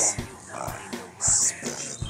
Expand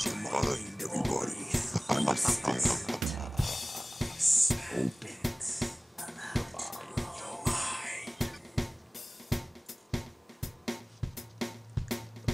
your mind, everybody. Understand.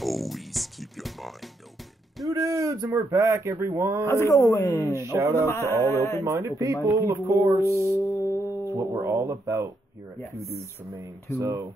Always keep your mind open. New dudes, and we're back, everyone. How's it going? Shout Open out to all open-minded Open-minded people, of course. It's what we're all about here at Yes. Two Dudes from Maine. Two. So,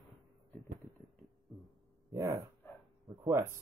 yeah, request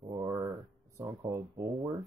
for a song called Bulworth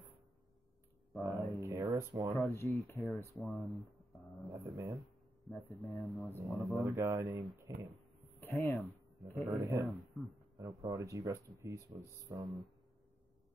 by KRS One, Prodigy, KRS One, um, Method Man, Method Man was and one of another them. guy named Kam. Kam. Never heard of him. Hmm. I know Prodigy, rest in peace, was from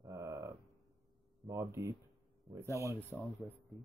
uh, Mobb Deep. Which, Is that one of his songs, Recipe?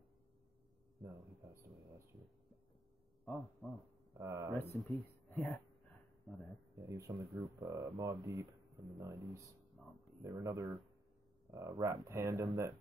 No, he passed away last year. Oh, oh. Um, Rest in peace. Yeah. My bad. Yeah, he was from the group uh, Mobb Deep from the '90s. Mom. They were another uh, rap tandem that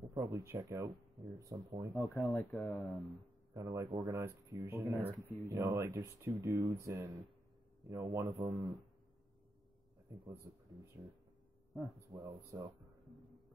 we'll probably check out here at some point. Oh, kind of like um, Kind of like Organized Confusion, Organized or Confusion. you know, like there's two dudes, and you know, one of them I think was a producer Huh. as well. So,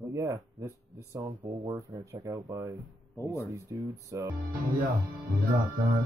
but yeah, this this song Bulworth we're gonna check out by these- these, dudes. So Yeah, what's up, Don?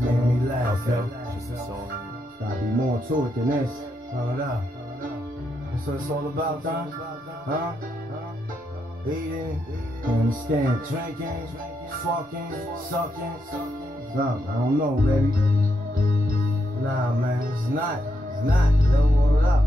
Make me laugh, okay, just a song. Gotta be more to it than this. Hold up. That's what it's all about, Don? Huh? Eating, you understand? Drinking, fucking, sucking. Up? I don't know, baby. Nah, man, it's not. It's not. Yo, what up?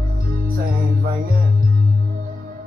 Change right now.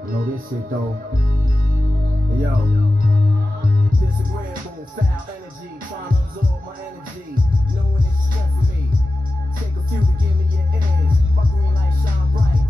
I know this shit, though. Yo. Disagreeable, foul energy, trying to absorb my energy,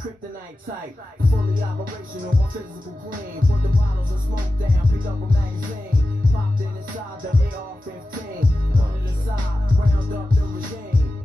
kryptonite tight, fully operational, my physical clean. Put the bottles of smoke down, pick up a magazine, popped it inside the AR-15. Put it aside, round up the regime.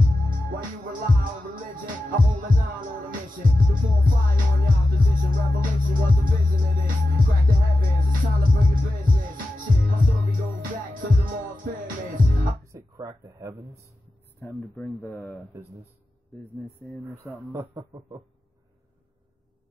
While you rely on religion, I hold a nine on a mission. To pour fire on your opposition, revelation was the vision of this. Crack the heavens, it's time to bring the business. Shit, my story goes back to the Mars pyramids. I You say crack the heavens It's time to bring the business. business in or something.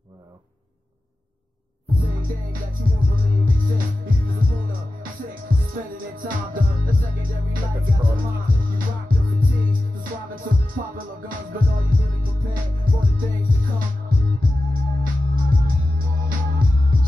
wow. Same thing that you won't believe exists. You use a lunatic, suspended in time, done. The secondary light got your mind. You rock the fatigues, subscribing to the popular guns, but are you really prepared for the things to come?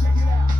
Check it out.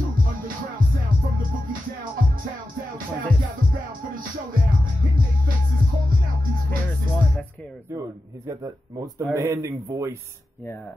True underground sound from the boogie down, uptown, downtown. Gather round for the showdown. In their faces, calling out these KRS races. One. That's KRS Dude, he's got the most Alright. demanding voice. Yeah.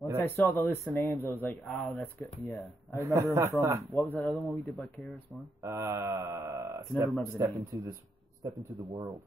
Once I- saw the list of names, I was like, oh, that's good. Yeah. I remember him from, what was that other one we did by KRS One? Uh, Can step, never remember the step into this, step into the world.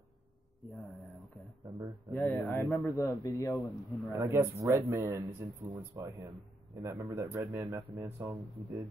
Yeah, yeah, okay. Remember? That Yeah, yeah. I remember the video and him rapping. And I guess stuff. Redman is influenced by him. And that remember that Redman Method Man song we did.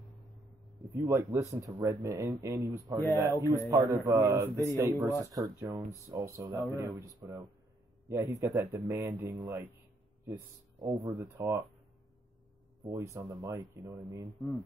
If you like listen to Redman, and, and he was part Yeah, of that. Okay. He was part of uh, a the State versus watched. Kurt Jones. Also, that Oh, video really? we just put out. Yeah, he's got that demanding, like, just over the top voice on the mic. You know what I mean? Mm.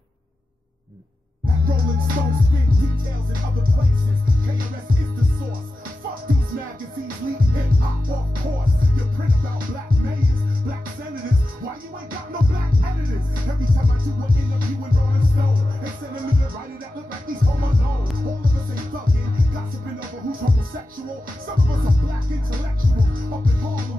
At Rolling Stone spin details in other places. KRS is the source. Fuck these magazines, lead hip hop off course. You print about black mayors, black senators. Why you ain't got no black editors? Every time I do an interview with Rolling Stone, they send a nigga writer that look like he's home alone. All of us ain't thugging, gossiping over who's homosexual. Some of us are black intellectuals up in Harlem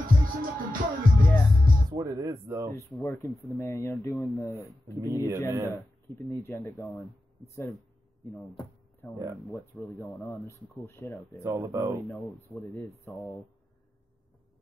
Yeah. That's what it is, though. Just working for the man, you know, doing the, The keeping media, the agenda, man. keeping the agenda going instead of, you know, telling Yeah. what's really going on. There's some cool shit out there. It's all about- nobody knows what it is. It's all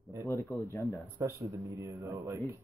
the It- political agenda. especially the media though Like like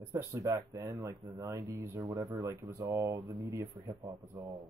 especially back then like the 90s or whatever like it was all the media for hip hop was all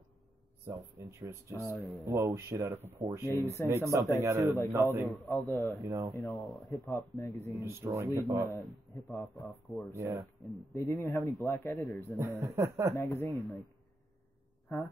self-interest just Oh, yeah. blow shit out of proportion Yeah, he was saying make something about something that out too. of Like nothing all the all the you know you know hip hop magazines destroying hip-hop. hip hop off course. Yeah. like, and they didn't even have any black editors in the magazine. Like, huh?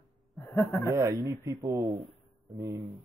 yeah you need people i mean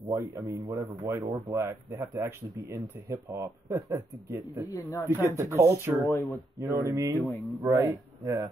white i mean whatever white or black they have to actually be into hip-hop to get the to get the to culture destroy what you know what i mean Doing right yeah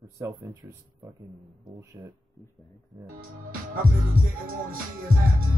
for self-interest fucking bullshit douchebags. How many didn't want to see it happen?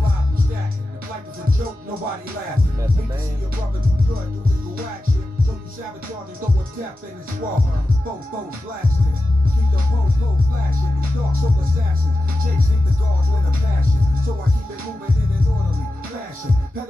Live and stacking. If life is a joke, nobody laughing. That's the Hate to see your brother do good, do legal action. So you sabotage and throw a death in his squad. Both foes blasting. Keep the pole flashing. These dark soul assassins. Chase hate the guards with a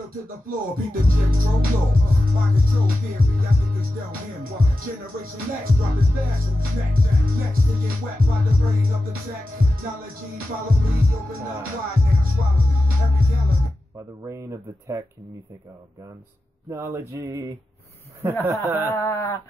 fashion. Pedal to the floor, beat the Jim Crow law. My control theory, I think it's down him. Generation Next dropping fast who's next? Next to get wet by the rain of the technology. Follow me, open up wide now, swallow me. Every calorie. By the reign of the tech, can you think, of guns? Technology. yeah,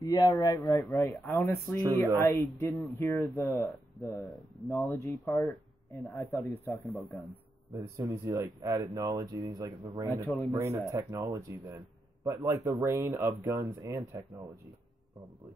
right, right, right. Honestly, True. I didn't hear the the knowledgy part, and I thought he was talking about guns. But as soon as he like added knowledge, he's like the reign I of totally reign of that. technology then. But like the reign of guns and technology, probably.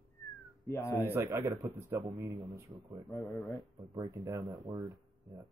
Yeah, So he's like, I gotta put this double meaning on this real quick, right, right, right. like breaking down that word. Yeah.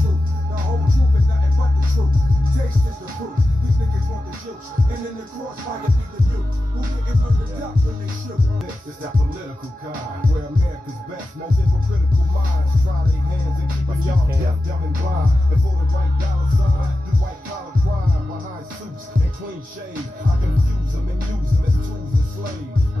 Truth. The whole truth is nothing but the truth. Taste is the proof. These niggas want the juice. And in the crossfire be the youth. Who didn't learn to duck when they shoot. It's that political kind where America's best, most hypocritical minds try their hands at keeping y'all deaf, dumb, and blind. And for the right dollar sign, do white collar crime behind suits and clean shades. I confuse them and use them as tools and slaves.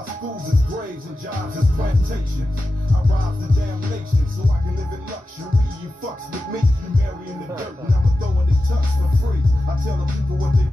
Because my schools is graves and jobs is plantations. I rob the damn nation so I can live in luxury. You fucks with me, you marry in the dirt, and I'ma throw in the tux for free. I tell the people what they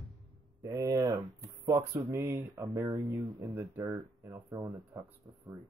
Damn, you fucks with me, I'm marrying you in the dirt, and I'll throw in the tux for free.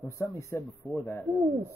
There was something he said before that. that was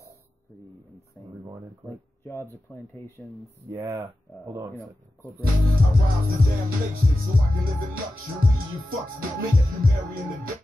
pretty insane. Rewind it Like quick. jobs at plantations. Yeah. Uh, Hold on You a know, second. corporations. I rob the damn nation so I can live in luxury. You fucks with me, you marry in the dirt.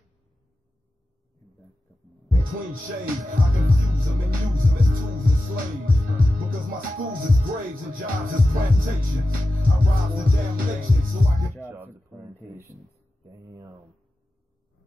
clean shades. I confuse them and use them as tools and slaves. Because my schools is graves and jobs is plantations. I rob the damn nation so I can Jobs Jobs or or plantations. plantations. Damn.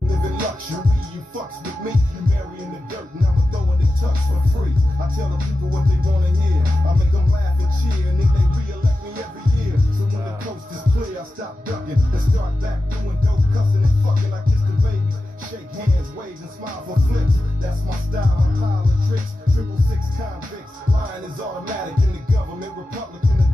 Live in luxury. You fucks with me, you marry in the dirt, and I'ma throw in the tux for free. I tell the people what they wanna hear. I make them laugh and cheer, and then they re-elect me every year. So when the coast is clear, I stop ducking and start back doing dope, cussing and fucking. I kiss the babies, shake hands, wave and smile for flips. That's my style, my pile of tricks. Triple six convicts, lying is automatic in the government, Republican and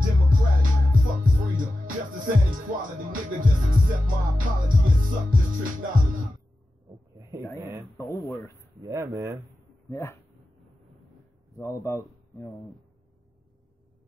Democratic. Fuck freedom, justice and equality, nigga. Just accept my apology and suck this technology. Okay, Diane man. Bulworth. Yeah, man. Yeah. It's all about, you know,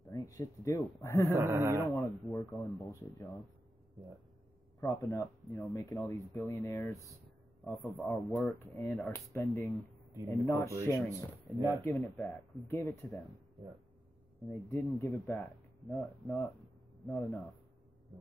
there ain't shit to do. you don't want to work all in bullshit jobs. Yeah. Propping up, you know, making all these billionaires off of our work and our spending and not sharing it and Yeah. not giving it back. We gave it to them. Yeah. And they didn't give it back. Not not not enough. No.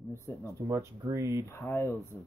And they're sitting on Too much greed. piles of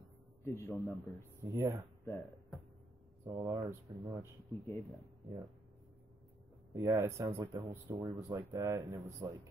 digital numbers Yeah. that It's all ours, pretty much. we gave them. Yeah. But yeah, it sounds like the whole story was like that, and it was like,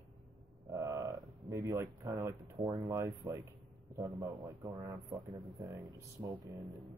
uh, maybe like kind of like the touring life, like we're talking about like going around fucking everything and just smoking and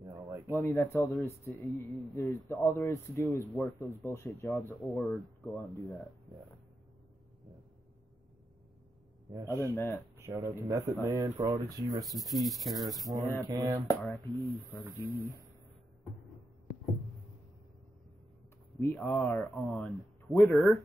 you know like Well, I mean, that's all there is to. There's all there is to do is work those bullshit jobs or go out and do that. yeah. Yeah. Other than that, shout out to yeah, Method fuck. Man, Prodigy, rest in peace, KRS One, yeah, Kam. R.I.P. Prodigy. We are on Twitter.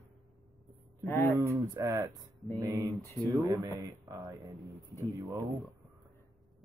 Two At dudes at Maine Maine Two. Two M A I N E T W O.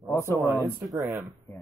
Also Also on on- Instagram. Yeah.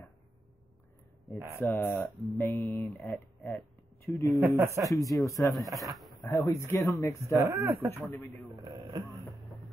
It's At- uh main at at two dudes two zero seven. I always get them mixed up. Like, Which one did we do?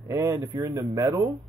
And if you're into metal,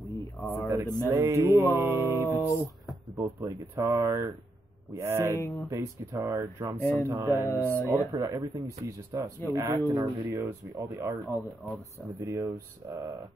We are Synthetic the metal Slaves. duo. we both play guitar. We add Sing. bass guitar, drums And, sometimes. uh, all yeah. the produ- everything you see is just us. Yeah, we, we act in our do- videos. We all the art All the all the stuff. in the videos. Uh,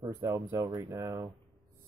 first album's out right now.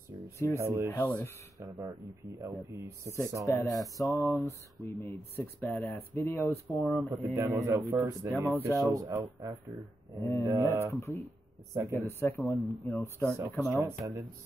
Seriously, Seriously hellish. hellish. Kind of our EP, LP, six, Six songs. badass songs. We made six badass videos for them. Put the demos out first, then the officials out, after. and And, uh, it's complete. The second a second one, you know, starting to come out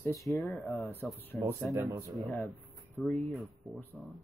this year. Uh, Selfish Most of Transcendence. demos are We have three or four songs.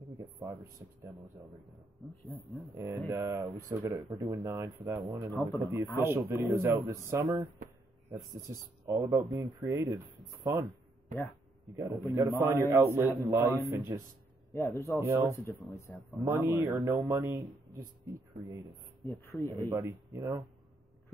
I think we get five or six demos out right now. Oh shit! Yeah. And uh, we still got to, we're doing nine for that one, and then we put the official out. videos Ooh. out this summer. That's it's just all about being creative. It's fun. Yeah. You gotta Open you gotta find your outlet in life fun. and just Yeah, there's all You know, sorts of different ways to have fun. money or no money, just be creative. yeah, create, Everybody, you know,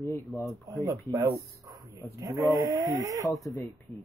create love, create about peace. Creativity. grow peace, cultivate peace.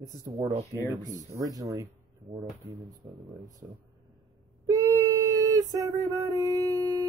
This is to ward off Share demons. peace. Originally, to ward off demons, by the way. So, peace, everybody.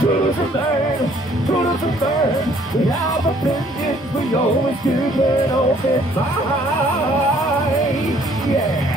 Truth and man, truth and man. We have opinions, we always keep an open mind. Yeah.